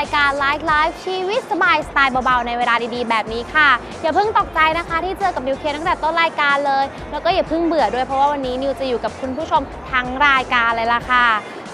รายการไลฟ์ไลฟ์ชีวิตสบายสไตล์เบาๆในเวลาดีๆ แบบนี้ค่ะ อย่าเพิ่งตกใจนะคะ ที่เจอกับนิวเคลียร์ตั้งแต่ต้นรายการเลย แล้วก็อย่าเพิ่งเบื่อด้วยเพราะว่าวันนี้นิวจะอยู่กับคุณผู้ชมทั้งรายการเลยล่ะค่ะ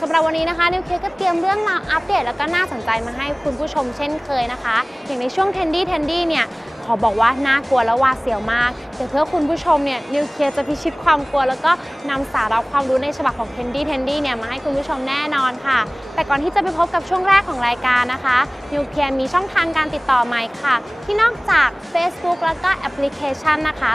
สำหรับวันนี้นะคะนิวเคลียก็เตรียมเรื่องราวอัปเดตแล้วก็น่าสนใจมาให้คุณผู้ชมเช่นเคยนะคะ อย่างในช่วง Tendy Tendy เนี่ย ขอบอกว่าน่ากลัวและหวาดเสียวมาก แต่เพื่อคุณผู้ชมเนี่ยนิวเคลียร์จะพิชิตความกลัว แล้วก็นำสาระความรู้ในฉบับของ Tendy Tendy เนี่ยมาให้คุณผู้ชมแน่นอนค่ะ แต่ก่อนที่จะไปพบกับช่วงแรกของรายการนะคะนิวเคลียร์มีช่องทางการติดต่อใหม่ค่ะ ที่นอกจาก Facebook แล้วก็แอปพลิเคชันนะคะ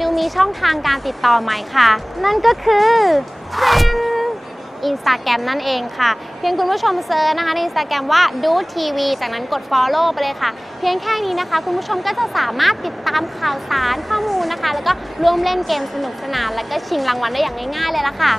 นิวมีช่องทางการติดต่อใหม่ค่ะ นั่นก็คือเทน อินสตาแกรมนั่นเองค่ะ เพียงคุณผู้ชมเซิร์ชนะคะในอินสตาแกรมว่าดูทีวีจากนั้นกด Follow ไปเลยค่ะ เพียงแค่นี้นะคะ คุณผู้ชมก็จะสามารถติดตามข่าวสารข้อมูลนะคะ แล้วก็ร่วมเล่นเกมสนุกสนาน แล้วก็ชิงรางวัลได้อย่างง่ายๆเลยละค่ะ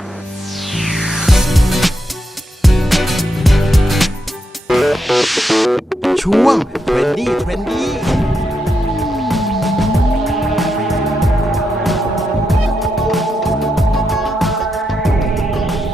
ช่วงเทรนดี้เทรนดี้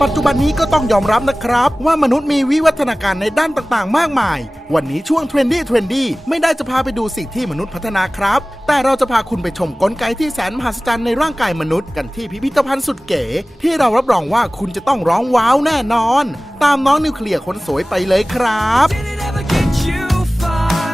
ปัจจุบันนี้ก็ต้องยอมรับนะครับ ว่ามนุษย์มีวิวัฒนาการในด้านต่างๆ มากมาย วันนี้ช่วงเทรนดี้เทรนดี้ไม่ได้จะพาไปดูสิ่งที่มนุษย์พัฒนาครับ แต่เราจะพาคุณไปชมกลไกที่แสนมหัศจรรย์ในร่างกายมนุษย์กันที่พิพิธภัณฑ์สุดเก๋ ที่เรารับรองว่าคุณจะต้องร้องว้าวแน่นอน ตามน้องนิวเคลียร์คนสวยไปเลยครับ Did it ever get you far?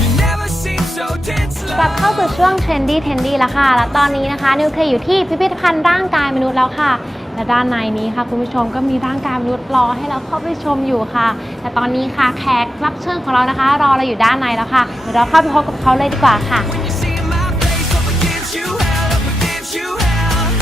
You never seem so tense กลับเข้าสู่ช่วง Trendy Trendy แล้วค่ะ และตอนนี้นะคะ นิวเคลียร์อยู่ที่พิพิธภัณฑ์ร่างกายมนุษย์แล้วค่ะ และด้านในนี้ค่ะคุณผู้ชมก็มีร่างกายมนุษย์รอให้เราเข้าไปชมอยู่ค่ะ แต่ตอนนี้ค่ะแขกรับเชิญของเรานะคะ รอเราอยู่ด้านในแล้วค่ะเดี๋ยวเราเข้าไปพบกับเขาเลยดีกว่าค่ะ When you see my face up against you, held up against you, held.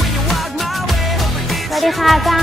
When you walk my way, up ส against วัสดีค่ะอาจา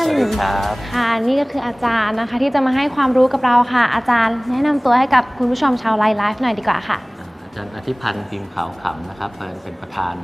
รย์ สวัสดีครับค่ะนี่ก็คืออาจารย์นะคะ ที่จะมาให้ความรู้กับเราค่ะ อาจารย์แนะนำตัวให้กับคุณผู้ชมชาวไลฟ์ไลฟ์หน่อยดีกว่าค่ะอาจารย์อธิพันธ์พิมพ์ขาวขำนะครับเป็นประธาน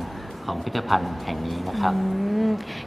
ของพิพิธภัณฑ์แห่งนี้นะครับ อืม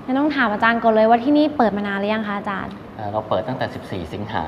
งั้นต้องถามอาจารย์ก่อนเลยว่าที่นี่เปิดมานานหรือยังคะอาจารย์ เอ่อเราเปิดตั้งแต่ 14 สิงหา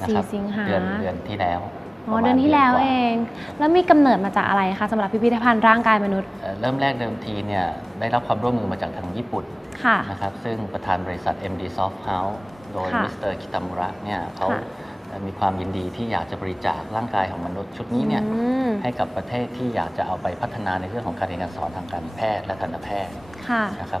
นะครับ 14 สิงหาเดือนเดือนที่แล้วอ๋อประมาณเดือนที่แล้วกาเอง แล้วมีกำเนิดมาจากอะไรคะสำหรับพิพิธภัณฑ์ร่างกายมนุษย์เอ่อเริ่มแรกเดิมทีเนี่ยได้รับความร่วมมือมาจากทางญี่ปุ่นค่ะ นะครับ ซึ่งประธานบริษัท MD Soft House โดยค่ะมิสเตอร์คิตามุระเนี่ยเขาค่ะเอ่อ มีความยินดีที่อยากจะบริจาคร่างกายของมนุษย์ชุดนี้เนี่ยอืมให้กับประเทศที่อยากจะเอาไปพัฒนาในเรื่องของการเรียนการสอนทางการแพทย์และทันตแพทย์ค่ะ นะครับ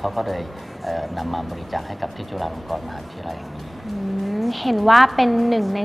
เขาก็เลยเอ่อนำมาบริจาคให้กับที่จุฬาลงกรณ์มหาวิทยาลัยแห่งนี้ อืมเห็นว่าเป็นหนึ่งใน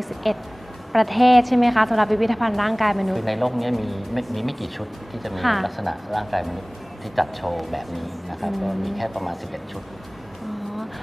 11 ประเทศใช่ไหมคะสำหรับพิพิธภัณฑ์ร่างกายมนุษคือย์ ในโลกนี้มีไม่มีไม่กี่ชุดที่จะมีค่ะลักษณะร่างกายมนุษย์ที่จัดโชว์แบบนี้นะครับอืม ก็มีแค่ประมาณ 11 ชุด อ๋อ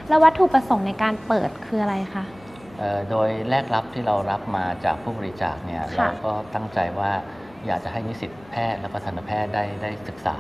แล้ววัตถุประสงค์ในการเปิดคืออะไรคะเอ่อ โดยแรกรับที่เรารับมาจากผู้บริจาคเนี่ยค่ะเราก็ตั้งใจว่าอยากจะให้นิสิตแพทย์และก็ทันตแพทย์ได้ได้ศึกษา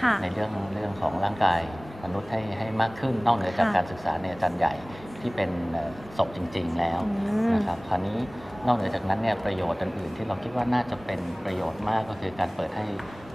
ค่ะในเรื่องเรื่องของร่างกายมนุษย์ให้ให้มากขึ้นนอกเหนือจากค่ะการศึกษาในอาจารย์ใหญ่ที่เป็นเอ่อศพจริง ๆ แล้วอืมนะครับคราวนี้นอกเหนือจากนั้นเนี่ยประโยชน์อื่นๆ ที่เราคิดว่าน่าจะเป็นประโยชน์มากก็คือการเปิดให้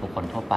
บุคคลทั่วไป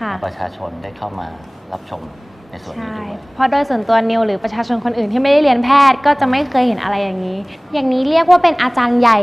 ค่ะประชาชนได้เข้ามารับชม ในส่วนนี้ใช่ด้วยเพราะโดยส่วนตัวนิวหรือประชาชนคนอื่นที่ไม่ได้เรียนแพทย์ก็จะไม่เคยเห็นอะไรอย่างนี้ อย่างนี้เรียกว่าเป็นอาจารย์ใหญ่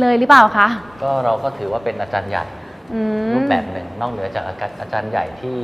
เลยหรือเปล่าคะ ก็เราก็ถือว่าเป็นอาจารย์ใหญ่อืมรูปแบบหนึ่งนอกเหนือจากอาจารย์อาจารย์ใหญ่ที่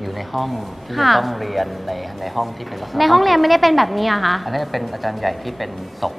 อยู่ในห้องที่จะค่ะต้องเรียนในในห้องที่เป็นลักษณะในห้องเรียนไม่ได้เป็นแบบนี้อะคะอันนี้เป็นอาจารย์ใหญ่ที่เป็นศพ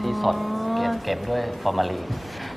ที่สดอ๋อเก็บเก็บด้วยฟอร์มาลีน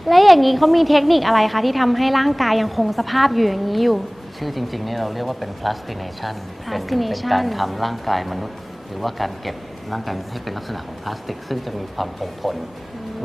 และอย่างนี้เขามีเทคนิคอะไรคะที่ทำให้ร่างกายยังคงสภาพอยู่อย่างนี้อยู่ ชื่อจริงๆเนี่ยเราเรียกว่าเป็น plastination เป็น plastination เป็นการทำร่างกายมนุษย์ หรือว่าการเก็บร่างกายให้เป็นลักษณะของพลาสติก ซึ่งจะมีความคงทน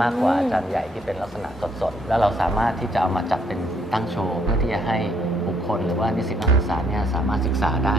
มากกว่าอาจารย์ใหญ่ที่เป็นลักษณะสดๆ แล้วเราสามารถที่จะเอามาจัดเป็นตั้งโชว์ เพื่อที่จะให้บุคคลหรือว่านิสิตนักศึกษาเนี่ยสามารถศึกษาได้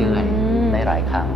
เรื่อยอืมๆได้หลายครั้ง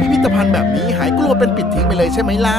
พี่พิพิธภัณฑ์แบบนี้หายกลัวเป็นปิดทิ้งไปเลยใช่ไหมล่ะ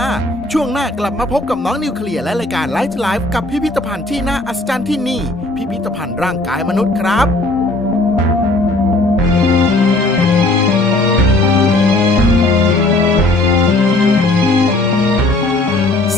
ช่วงหน้ากลับมาพบกับน้องนิวเคลียร์และรายการไลฟ์ไลฟ์กับพิพิธภัณฑ์ที่น่าอัศจรรย์ที่นี่ พิพิธภัณฑ์ร่างกายมนุษย์ครับ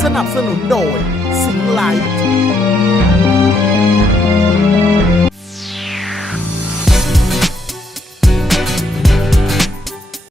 สนับสนุนโดย